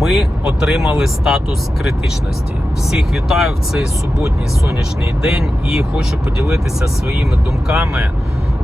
Ми отримали статус критичності. Всіх вітаю в цей суботній сонячний день і хочу поділитися своїми думками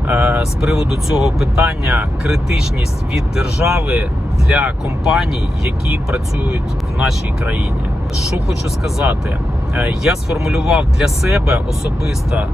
е, з приводу цього питання: критичність від держави для компаній, які працюють в нашій країні. Що хочу сказати, Е, я сформулював для себе особисто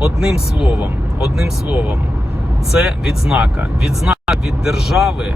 одним словом, одним словом, це відзнака. Відзнака від держави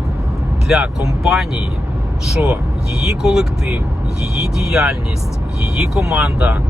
для компанії, що її колектив, її діяльність, її команда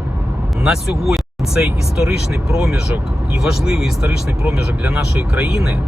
на сьогодні цей історичний проміжок і важливий історичний проміжок для нашої країни.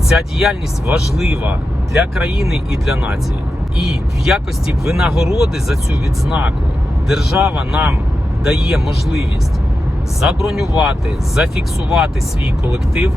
Ця діяльність важлива для країни і для нації. І в якості винагороди за цю відзнаку держава нам дає можливість забронювати, зафіксувати свій колектив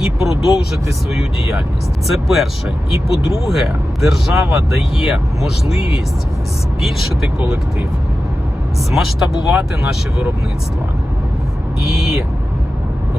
і продовжити свою діяльність. Це перше. І по-друге, держава дає можливість збільшити колектив, змасштабувати наші виробництва і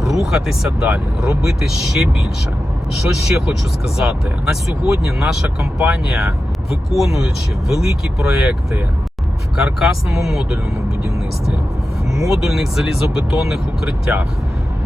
рухатися далі, робити ще більше. Що ще хочу сказати? На сьогодні наша компанія, виконуючи великі проекти в каркасному модульному будівництві, в модульних залізобетонних укриттях,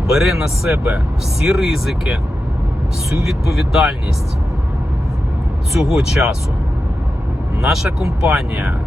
бере на себе всі ризики, всю відповідальність цього часу. Наша компанія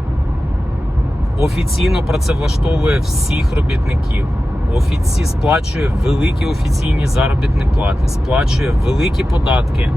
офіційно працевлаштовує всіх робітників. Офіці сплачує великі офіційні заробітні плати, сплачує великі податки.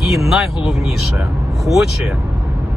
І найголовніше хоче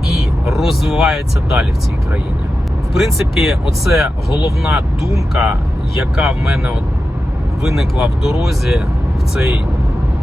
і розвивається далі в цій країні. В принципі, оце головна думка, яка в мене виникла в дорозі в цей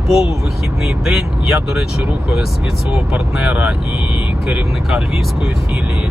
полувихідний день. Я, до речі, рухаюсь від свого партнера і керівника львівської філії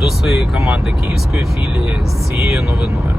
до своєї команди київської філії з цією новиною.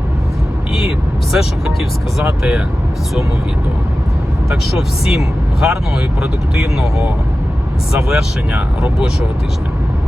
І все, що хотів сказати в цьому відео. Так що всім гарного і продуктивного завершення робочого тижня.